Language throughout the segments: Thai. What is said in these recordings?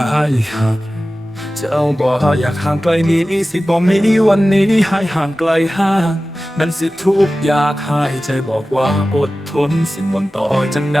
ายหักเจ้าบอกอยากห่างไกลนี้สิบอกไม่วันนี้ให้ห่างไกลห่างนั้นสิทุกอยากให้ใจบอกว่าอดทนสิ้นหวังต่อจังใด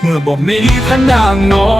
เมื่อบอกมีพนางนอ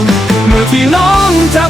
นเมื่อที่น้องจา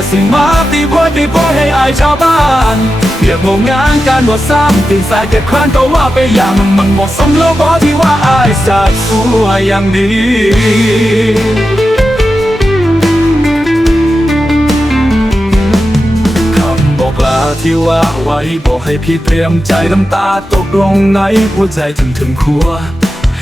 าสิมาตีโพยตีโพยให้อายชาวบ้านเรียกโงงานการบ่ซ้ำตื่นสายเก็บครานก็ว่าไปอย่างมันมันเหมาะสมแล้วบอที่ว่าอายสัตว์สัวอย่างดีคำบอกลาที่ว่าไว้บอกให้พี่เตรียมใจน้ำตาตกลงในหัวใจถึงถึงครัว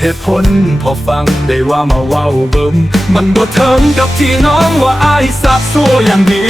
เหตุผลพอฟังได้ว่ามาเว้าเบิ่มมันบ่เทิงกับที่น้องว่าอายสับสัวอย่างดี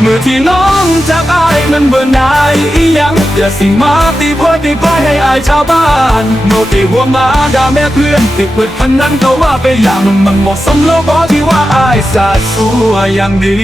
เมื่อที่น้องจากอายมันเบื่อหน่ายอีหยังอย่าสิมาตีโพยตีโพยให้อายชาวบ้านโนตีหัวมาด่าแม่เพื่อนติดเปิดพันนั้นก็ว่าไปอย่างมันเหมาะสมแล้วบอที่ว่าอายสาดสัวอย่างดี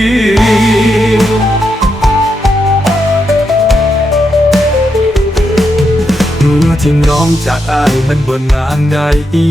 ที่น้องจากอายมันบนงานใด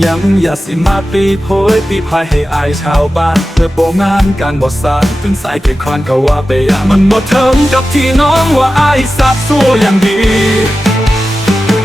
ยังอย่าสิมาปีโพยปีพายให้อายชาวบ้านเพื่อโปงานการบ่สานถึงสายเก็บคอนก็ว่าไปอย่างมันบ่เทิงกับที่น้องว่าอายสับสู้อย่างดี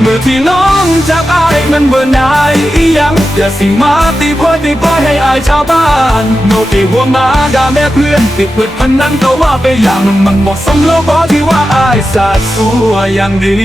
เมื่อที่น้องจากอายมันเบื่อหน่ายยังอย่าสิมาตีโพยตีโพยให้อายชาวบ้านโนตีหัวมาด่าแม่เพื่อนติดเปิดพันนั้นก็ว่าไปอย่างมันหมาะสมแล้วบอที่ว่าอายสาดสัวอย่างดี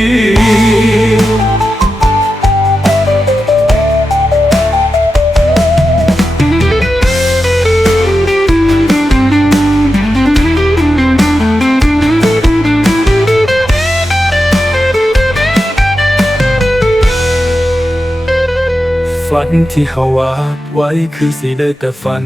ฝันที่เขาวาดไว้คือสิได้แต่ฝัน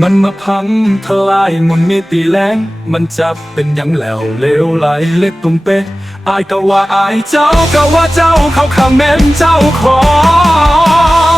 มันมาพังทลายมุนมีตีแรงมันจับเป็นยังแล้วเลวไหลเล็กตุ่มเป๊ะอายก็ว่าอายเจ้าก็ว่าเจ้าเขาคำแม่นเจ้าขอ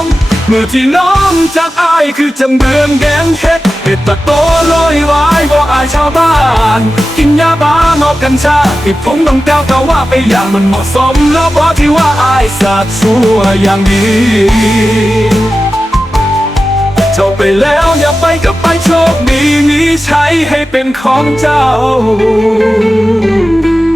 งเมื่อที่น้องจากอายคือจำเบืองแกงเฮ็ดเห็ดตะโตลอยวายบอกอายชาวบ้าน กินยาบ้า อกกัญชาติดผมต้องแก้วก็ว่าไปอย่างมันเหมาะสม แล้วบอกที่ว่าอายสัตว์ชั่วอย่างดีเจ้าไปแล้วอย่าไปก็ไปโชคดีนี้ใช้ให้เป็นของเจ้า